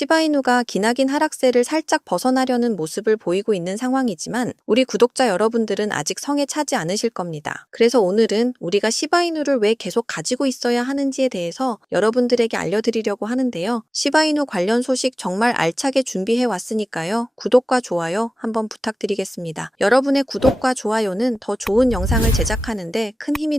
시바이누가 기나긴 하락세를 살짝 벗어나려는 모습을 보이고 있는 상황이지만 우리 구독자 여러분들은 아직 성에 차지 않으실 겁니다. 그래서 오늘은 우리가 시바이누를 왜 계속 가지고 있어야 하는지에 대해서 여러분들에게 알려드리려고 하는데요. 시바이누 관련 소식 정말 알차게 준비해 왔으니까요. 구독과 좋아요 한번 부탁드리겠습니다. 여러분의 구독과 좋아요는 더 좋은 영상을 제작하는데 큰 힘이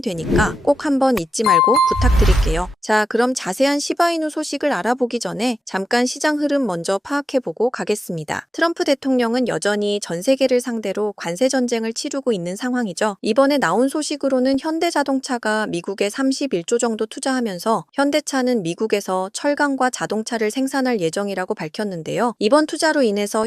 되니까 꼭 한번 잊지 말고 부탁드릴게요. 자, 그럼 자세한 시바이누 소식을 알아보기 전에 잠깐 시장 흐름 먼저 파악해보고 가겠습니다. 트럼프 대통령은 여전히 전 세계를 상대로 관세 전쟁을 치르고 있는 상황이죠. 이번에 나온 소식으로는 현대자동차가 미국에 31조 정도 투자하면서 현대차는 미국에서 철강과 자동차를 생산할 예정이라고 밝혔는데요. 이번 투자로 인해서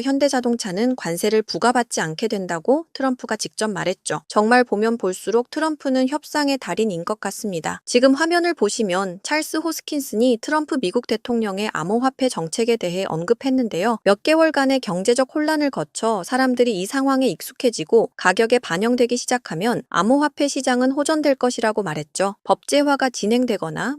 현대자동차는 관세를 부과받지 않게 된다고 트럼프가 직접 말했죠. 정말 보면 볼수록 트럼프는 협상의 달인인 것 같습니다. 지금 화면을 보시면 찰스 호스킨슨이 트럼프 미국 대통령의 암호화폐 정책에 대해 언급했는데요. 몇 개월간의 경제적 혼란을 거쳐 사람들이 이 상황에 익숙해지고 가격에 반영되기 시작하면 암호화폐 시장은 호전될 것이라고 말했죠. 법제화가 진행되거나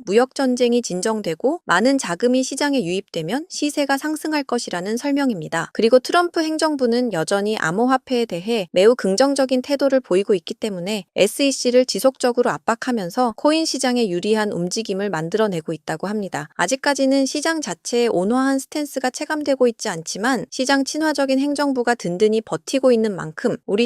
무역 전쟁이 진정되고 많은 자금이 시장에 유입되면 시세가 상승할 것이라는 설명입니다. 그리고 트럼프 행정부는 여전히 암호화폐에 대해 매우 긍정적인 태도를 보이고 있기 때문에 SEC를 지속적으로 압박하면서 코인 시장에 유리한 움직임을 만들어내고 있다고 합니다. 아직까지는 시장 자체의 온화한 스탠스가 체감되고 있지 않지만 시장 친화적인 행정부가 든든히 버티고 있는 만큼 우리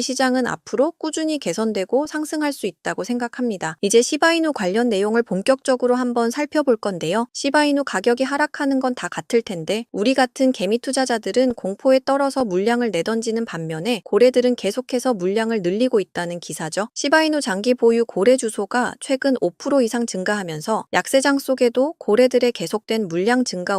시장은 앞으로 꾸준히 개선되고 상승할 수 있다고 생각합니다. 이제 시바이누 관련 내용을 본격적으로 한번 살펴볼 건데요. 시바이누 가격이 하락하는 건 다 같을 텐데 우리 같은 개미 투자자들은 공포에 떨어서 물량을 내던지는 반면에 고래들은 계속해서 물량을 늘리고 있다는 기사죠. 시바이누 장기 보유 고래 주소가 최근 5% 이상 증가하면서 약세장 속에도 고래들의 계속된 물량 증가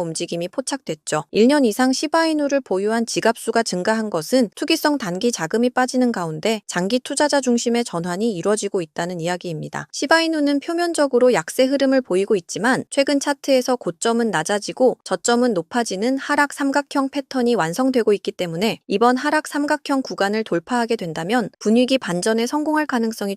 움직임이 포착 됐죠. 1년 이상 시바이누를 보유한 지갑수가 증가한 것은 투기성 단기 자금이 빠지는 가운데 장기 투자자 중심의 전환이 이루어지고 있다는 이야기입니다. 시바이누는 표면적으로 약세 흐름을 보이고 있지만 최근 차트에서 고점은 낮아지고 저점은 높아지는 하락 삼각형 패턴이 완성되고 있기 때문에 이번 하락 삼각형 구간을 돌파하게 된다면 분위기 반전에 성공할 가능성이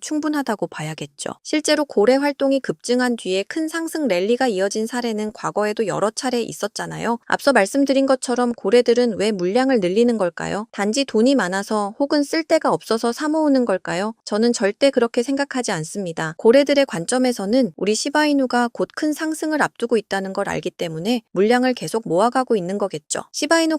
충분하다고 봐야겠죠. 실제로 고래 활동이 급증한 뒤에 큰 상승 랠리가 이어진 사례는 과거에도 여러 차례 있었잖아요. 앞서 말씀드린 것처럼 고래들은 왜 물량을 늘리는 걸까요? 단지 돈이 많아서 혹은 쓸 데가 없어서 사모으는 걸까요? 저는 절대 그렇게 생각하지 않습니다. 고래들의 관점에서는 우리 시바이누가 곧 큰 상승을 앞두고 있다는 걸 알기 때문에 물량을 계속 모아가고 있는 거겠죠. 시바이누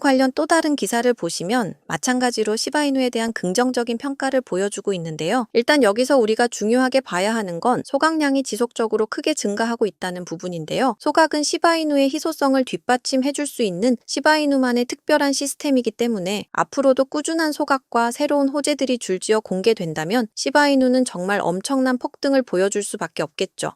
관련 또 다른 기사를 보시면 마찬가지로 시바이누에 대한 긍정적인 평가를 보여주고 있는데요. 일단 여기서 우리가 중요하게 봐야 하는 건 소각량이 지속적으로 크게 증가하고 있다는 부분인데요. 소각은 시바이누의 희소성을 뒷받침해 줄수 있는 시바이누만의 특별한 시스템이기 때문에 앞으로도 꾸준한 소각과 새로운 호재들이 줄지어 공개된다면 시바이누는 정말 엄청난 폭등을 보여줄 수밖에 없겠죠.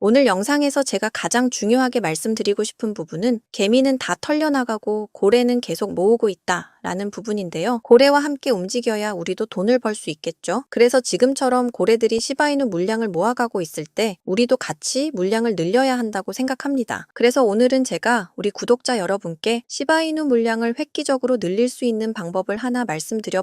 오늘 영상에서 제가 가장 중요하게 말씀드리고 싶은 부분은 개미는 다 털려나가고 고래는 계속 모으고 있다. 라는 부분인데요. 고래와 함께 움직여야 우리도 돈을 벌 수 있겠죠. 그래서 지금처럼 고래들이 시바이누 물량을 모아가고 있을 때 우리도 같이 물량을 늘려야 한다고 생각합니다. 그래서 오늘은 제가 우리 구독자 여러분께 시바이누 물량을 획기적으로 늘릴 수 있는 방법을 하나 말씀드려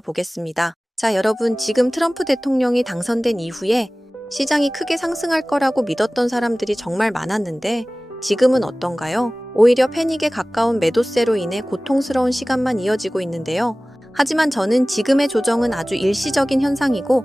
보겠습니다. 자, 여러분 지금 트럼프 대통령이 당선된 이후에 시장이 크게 상승할 거라고 믿었던 사람들이 정말 많았는데 지금은 어떤가요? 오히려 패닉에 가까운 매도세로 인해 고통스러운 시간만 이어지고 있는데요. 하지만 저는 지금의 조정은 아주 일시적인 현상이고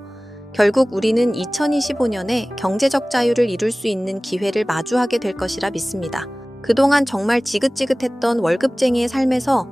결국 우리는 2025년에 경제적 자유를 이룰 수 있는 기회를 마주하게 될 것이라 믿습니다. 그동안 정말 지긋지긋했던 월급쟁이의 삶에서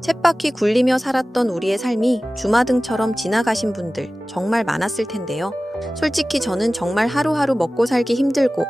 쳇바퀴 굴리며 살았던 우리의 삶이 주마등처럼 지나가신 분들 정말 많았을 텐데요. 솔직히 저는 정말 하루하루 먹고 살기 힘들고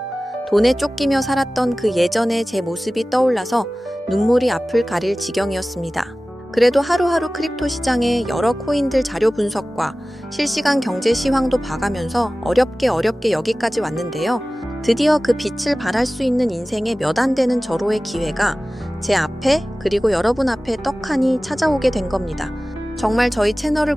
돈에 쫓기며 살았던 그 예전의 제 모습이 떠올라서 눈물이 앞을 가릴 지경이었습니다. 그래도 하루하루 크립토 시장의 여러 코인들 자료 분석과 실시간 경제 시황도 봐가면서 어렵게 어렵게 여기까지 왔는데요. 드디어 그 빛을 발할 수 있는 인생의 몇 안 되는 절호의 기회가 제 앞에 그리고 여러분 앞에 떡하니 찾아오게 된 겁니다. 정말 저희 채널을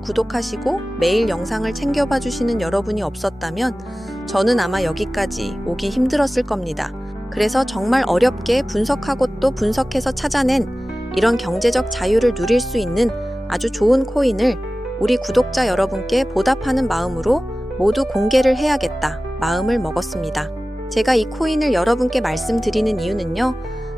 구독하시고 매일 영상을 챙겨봐 주시는 여러분이 없었다면 저는 아마 여기까지 오기 힘들었을 겁니다. 그래서 정말 어렵게 분석하고 또 분석해서 찾아낸 이런 경제적 자유를 누릴 수 있는 아주 좋은 코인을 우리 구독자 여러분께 보답하는 마음으로 모두 공개를 해야겠다 마음을 먹었습니다. 제가 이 코인을 여러분께 말씀드리는 이유는요.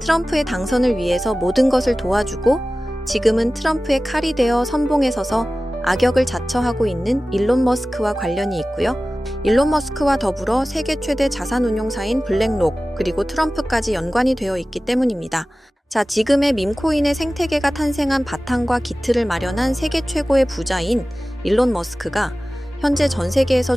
트럼프의 당선을 위해서 모든 것을 도와주고 지금은 트럼프의 칼이 되어 선봉에 서서 악역을 자처하고 있는 일론 머스크와 관련이 있고요. 일론 머스크와 더불어 세계 최대 자산 운용사인 블랙록 그리고 트럼프까지 연관이 되어 있기 때문입니다. 자, 지금의 밈코인의 생태계가 탄생한 바탕과 기틀을 마련한 세계 최고의 부자인 일론 머스크가 현재 전 세계에서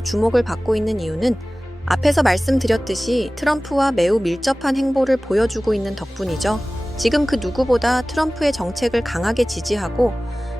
주목을 받고 있는 이유는 앞에서 말씀드렸듯이 트럼프와 매우 밀접한 행보를 보여주고 있는 덕분이죠. 지금 그 누구보다 트럼프의 정책을 강하게 지지하고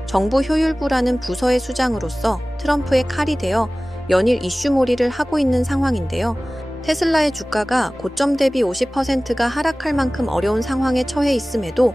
정부 효율부라는 부서의 수장으로서 트럼프의 칼이 되어 연일 이슈몰이를 하고 있는 상황인데요. 테슬라의 주가가 고점 대비 50%가 하락할 만큼 어려운 상황에 처해 있음에도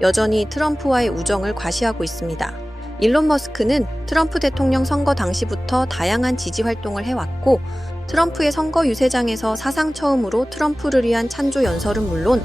여전히 트럼프와의 우정을 과시하고 있습니다. 일론 머스크는 트럼프 대통령 선거 당시부터 다양한 지지 활동을 해왔고 트럼프의 선거 유세장에서 사상 처음으로 트럼프를 위한 찬조 연설은 물론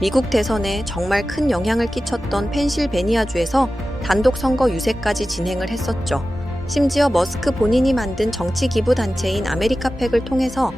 미국 대선에 정말 큰 영향을 끼쳤던 펜실베니아주에서 단독 선거 유세까지 진행을 했었죠. 심지어 머스크 본인이 만든 정치 기부 단체인 아메리카팩을 통해서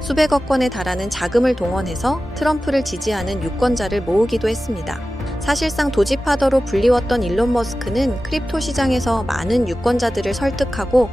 수백억 건에 달하는 자금을 동원해서 트럼프를 지지하는 유권자를 모으기도 했습니다. 사실상 도지파더로 불리웠던 일론 머스크는 크립토 시장에서 많은 유권자들을 설득하고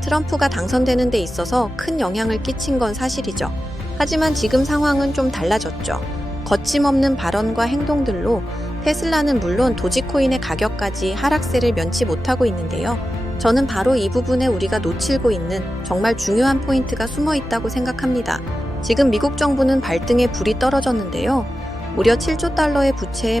트럼프가 당선되는 데 있어서 큰 영향을 끼친 건 사실이죠. 하지만 지금 상황은 좀 달라졌죠. 거침없는 발언과 행동들로 테슬라는 물론 도지코인의 가격까지 하락세를 면치 못하고 있는데요. 저는 바로 이 부분에 우리가 놓치고 있는 정말 중요한 포인트가 숨어 있다고 생각합니다. 지금 미국 정부는 발등에 불이 떨어졌는데요. 무려 7조 달러의 부채의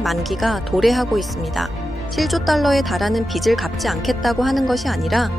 만기가 도래하고 있습니다. 7조 달러에 달하는 빚을 갚지 않겠다고 하는 것이 아니라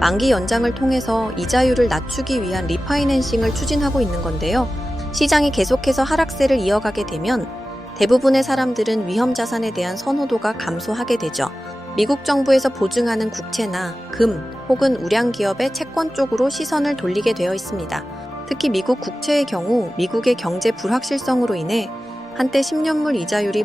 만기 연장을 통해서 이자율을 낮추기 위한 리파이낸싱을 추진하고 있는 건데요. 시장이 계속해서 하락세를 이어가게 되면 대부분의 사람들은 위험 자산에 대한 선호도가 감소하게 되죠. 미국 정부에서 보증하는 국채나 금 혹은 우량 기업의 채권 쪽으로 시선을 돌리게 되어 있습니다. 특히 미국 국채의 경우 미국의 경제 불확실성으로 인해 한때 10년물 이자율이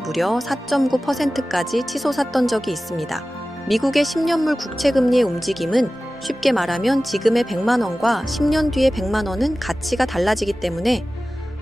무려 4.9%까지 치솟았던 적이 있습니다. 미국의 10년물 국채 금리의 움직임은 쉽게 말하면 지금의 100만 원과 10년 뒤의 100만 원은 가치가 달라지기 때문에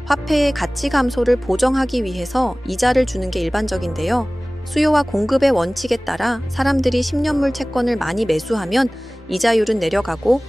화폐의 가치 감소를 보정하기 위해서 이자를 주는 게 일반적인데요. 수요와 공급의 원칙에 따라 사람들이 10년물 채권을 많이 매수하면 이자율은 내려가고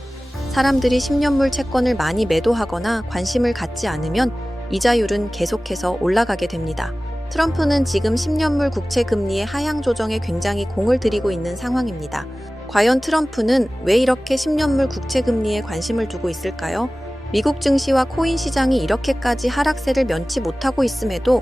사람들이 10년물 채권을 많이 매도하거나 관심을 갖지 않으면 이자율은 계속해서 올라가게 됩니다. 트럼프는 지금 10년물 국채 금리의 하향 조정에 굉장히 공을 들이고 있는 상황입니다. 과연 트럼프는 왜 이렇게 10년물 국채 금리에 관심을 두고 있을까요? 미국 증시와 코인 시장이 이렇게까지 하락세를 면치 못하고 있음에도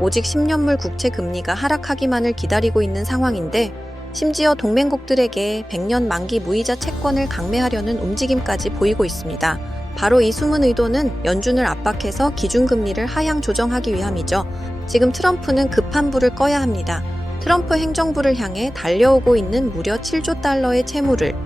오직 10년물 국채 금리가 하락하기만을 기다리고 있는 상황인데 심지어 동맹국들에게 100년 만기 무이자 채권을 강매하려는 움직임까지 보이고 있습니다. 바로 이 숨은 의도는 연준을 압박해서 기준금리를 하향 조정하기 위함이죠. 지금 트럼프는 급한 불을 꺼야 합니다. 트럼프 행정부를 향해 달려오고 있는 무려 7조 달러의 채무를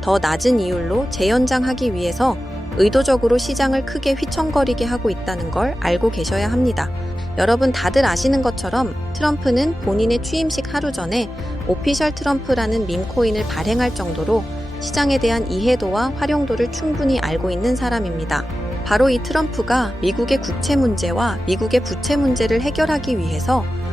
더 낮은 이율로 재연장하기 위해서 의도적으로 시장을 크게 휘청거리게 하고 있다는 걸 알고 계셔야 합니다. 여러분 다들 아시는 것처럼 트럼프는 본인의 취임식 하루 전에 오피셜 트럼프라는 밈코인을 발행할 정도로 시장에 대한 이해도와 활용도를 충분히 알고 있는 사람입니다. 바로 이 트럼프가 미국의 국채 문제와 미국의 부채 문제를 해결하기 위해서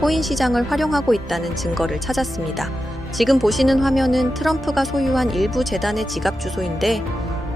코인 시장을 활용하고 있다는 증거를 찾았습니다. 지금 보시는 화면은 트럼프가 소유한 일부 재단의 지갑 주소인데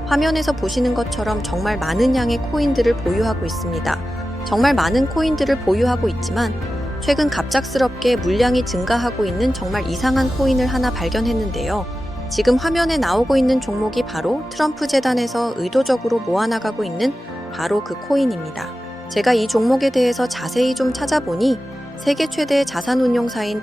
화면에서 보시는 것처럼 정말 많은 양의 코인들을 보유하고 있습니다. 정말 많은 코인들을 보유하고 있지만 최근 갑작스럽게 물량이 증가하고 있는 정말 이상한 코인을 하나 발견했는데요. 지금 화면에 나오고 있는 종목이 바로 트럼프 재단에서 의도적으로 모아나가고 있는 바로 그 코인입니다. 제가 이 종목에 대해서 자세히 좀 찾아보니 세계 최대의 자산 운용사인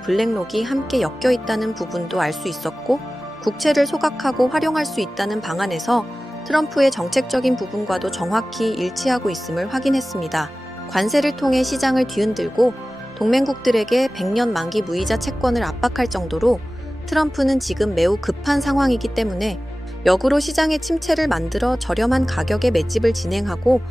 블랙록이 함께 엮여 있다는 부분도 알 수 있었고 국채를 소각하고 활용할 수 있다는 방안에서 트럼프의 정책적인 부분과도 정확히 일치하고 있음을 확인했습니다. 관세를 통해 시장을 뒤흔들고 동맹국들에게 100년 만기 무이자 채권을 압박할 정도로 트럼프는 지금 매우 급한 상황이기 때문에 역으로 시장의 침체를 만들어 저렴한 가격에 맷집을 진행하고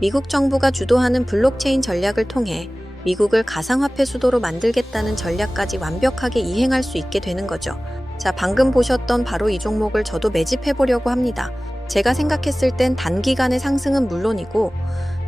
미국 정부가 주도하는 블록체인 전략을 통해 미국을 가상화폐 수도로 만들겠다는 전략까지 완벽하게 이행할 수 있게 되는 거죠. 자, 방금 보셨던 바로 이 종목을 저도 매집해 보려고 합니다. 제가 생각했을 땐 단기간의 상승은 물론이고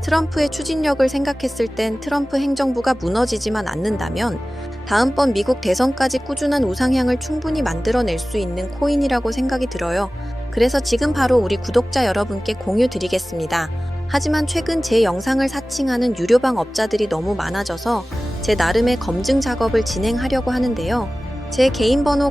트럼프의 추진력을 생각했을 땐 트럼프 행정부가 무너지지만 않는다면 다음번 미국 대선까지 꾸준한 우상향을 충분히 만들어낼 수 있는 코인이라고 생각이 들어요. 그래서 지금 바로 우리 구독자 여러분께 공유 드리겠습니다. 하지만 최근 제 영상을 사칭하는 유료방 업자들이 너무 많아져서 제 나름의 검증 작업을 진행하려고 하는데요. 제 개인 번호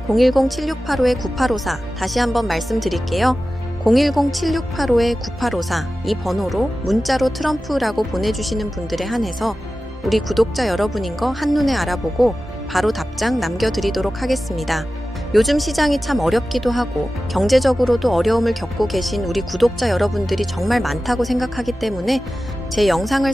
010-7685-9854 다시 한번 말씀드릴게요. 010-7685-9854 이 번호로 문자로 트럼프라고 보내주시는 분들에 한해서 우리 구독자 여러분인 거 한눈에 알아보고 바로 답장 남겨드리도록 하겠습니다. 요즘 시장이 참 어렵기도 하고 경제적으로도 어려움을 겪고 계신 우리 구독자 여러분들이 정말 많다고 생각하기 때문에 제 영상을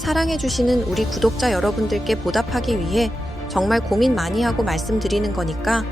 사랑해주시는 우리 구독자 여러분들께 보답하기 위해 정말 고민 많이 하고 말씀드리는 거니까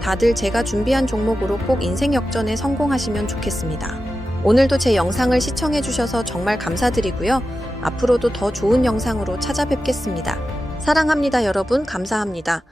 다들 제가 준비한 종목으로 꼭 인생 역전에 성공하시면 좋겠습니다. 오늘도 제 영상을 시청해주셔서 정말 감사드리고요. 앞으로도 더 좋은 영상으로 찾아뵙겠습니다. 사랑합니다, 여러분. 감사합니다.